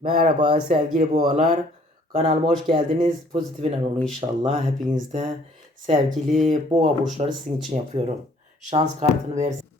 Merhaba sevgili boğalar. Kanalıma hoş geldiniz. Pozitif olun inşallah. Hepinizde sevgili boğa burçları sizin için yapıyorum. Şans kartını versin.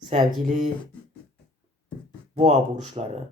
Sevgili boğa burçları.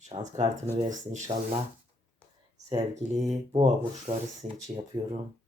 Şans kartını versin inşallah. Sevgili boğa burçları sizin için yapıyorum.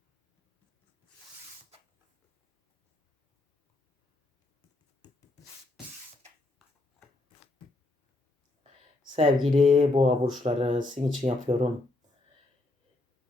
Sevgili boğa burçları sizin için yapıyorum.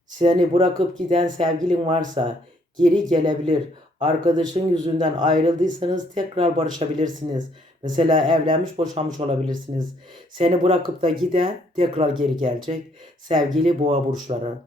Seni bırakıp giden sevgilin varsa geri gelebilir. Arkadaşın yüzünden ayrıldıysanız tekrar barışabilirsiniz. Mesela evlenmiş boşanmış olabilirsiniz. Seni bırakıp da giden tekrar geri gelecek. Sevgili boğa burçları.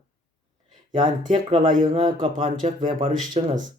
Yani tekrar ayına kapanacak ve barışacaksınız.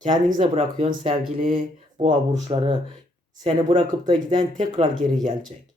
Kendinize bırakıyorsun sevgili boğa burçları. Seni bırakıp da giden tekrar geri gelecek.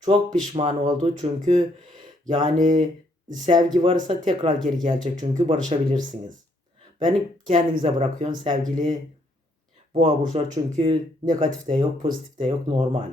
Çok pişman oldu çünkü yani sevgi varsa tekrar geri gelecek çünkü barışabilirsiniz. Beni kendinize bırakıyorum sevgili boğa burçları çünkü negatif de yok pozitif de yok normal.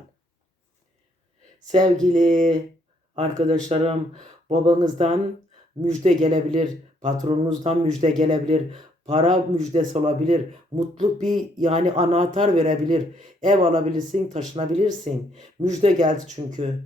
Sevgili arkadaşlarım babanızdan müjde gelebilir, patronunuzdan müjde gelebilir, para müjdesi olabilir, mutlu bir yani anahtar verebilir, ev alabilirsin, taşınabilirsin. Müjde geldi çünkü.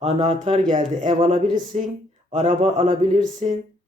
Anahtar geldi, ev alabilirsin, araba alabilirsin.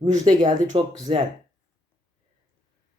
Müjde geldi çok güzel.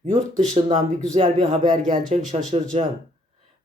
Yurt dışından bir güzel bir haber gelecek, şaşıracaksın.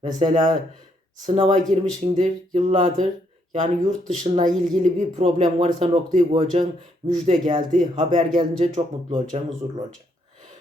Mesela sınava girmişsindir yıllardır. Yani yurt dışına ilgili bir problem varsa noktayı koyacaksın. Müjde geldi. Haber gelince çok mutlu olacaksın, huzurlu olacaksın.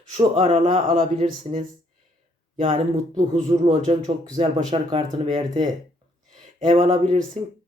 Şu aralığa alabilirsiniz. Yani mutlu, huzurlu olacaksın. Çok güzel başarı kartını verdi. Ev alabilirsin.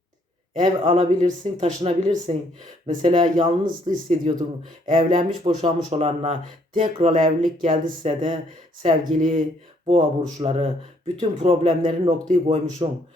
Ev alabilirsin, taşınabilirsin. Mesela yalnız hissediyordun. Evlenmiş, boşanmış olanla tekrar evlilik geldi size de sevgili boğa burçları. Bütün problemlerin noktayı koymuşum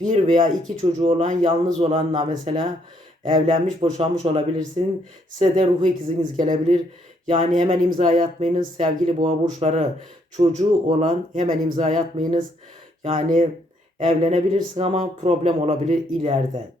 bir veya iki çocuğu olan yalnız olanla mesela evlenmiş boşanmış olabilirsin. Size de ruh ikiziniz gelebilir. Yani hemen imza atmayınız sevgili boğa burçları. Çocuğu olan hemen imza atmayınız. Yani evlenebilirsin ama problem olabilir ileride.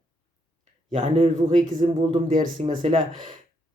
Yani ruh ikizim buldum dersin mesela.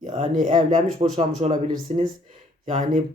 Yani evlenmiş boşanmış olabilirsiniz. Yani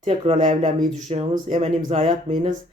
tekrar evlenmeyi düşünüyorsunuz. Hemen imza atmayınız.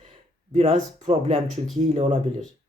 Biraz problem çünkü hile olabilir.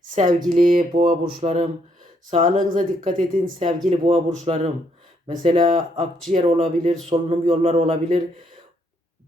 Sevgili boğa burçlarım, sağlığınıza dikkat edin sevgili boğa burçlarım. Mesela akciğer olabilir, solunum yolları olabilir,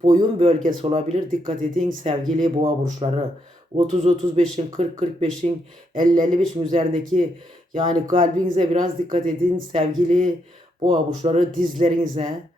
boyun bölgesi olabilir. Dikkat edin sevgili boğa burçları. 30-35'in, 40-45'in, 50-55'in üzerindeki yani kalbinize biraz dikkat edin sevgili boğa burçları dizlerinize,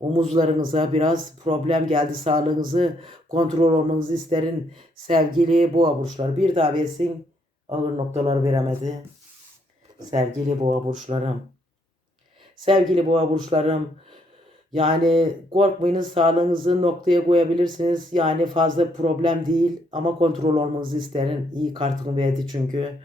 omuzlarınıza biraz problem geldi sağlığınızı kontrol olmanızı isterin sevgili boğa burçları. Bir daha ağır noktalar veremedi. Sevgili boğa burçlarım. Sevgili boğa burçlarım. Yani korkmayınız sağlığınızı noktaya koyabilirsiniz. Yani fazla problem değil ama kontrol olmanızı isterim. İyi kartını verdi çünkü.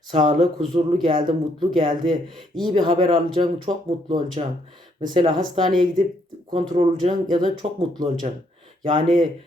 Sağlık huzurlu geldi, mutlu geldi. İyi bir haber alacağım, çok mutlu olacağım. Mesela hastaneye gidip kontrol olacaksın ya da çok mutlu olacaksın. Yani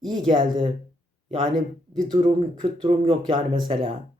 iyi geldi. Yani bir durum, kötü durum yok yani mesela.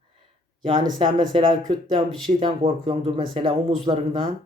Yani sen mesela kötüden bir şeyden korkuyordur mesela omuzlarından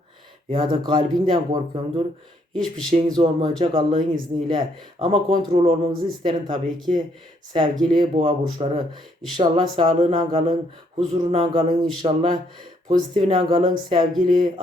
ya da kalbinden korkuyordur. Hiçbir şeyiniz olmayacak Allah'ın izniyle. Ama kontrol olmanızı isterim tabii ki sevgili boğa burçları. İnşallah sağlığına kalın, huzuruna kalın inşallah. Pozitifine kalın sevgili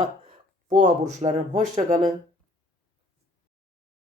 boğa burçlarım. Hoşça kalın.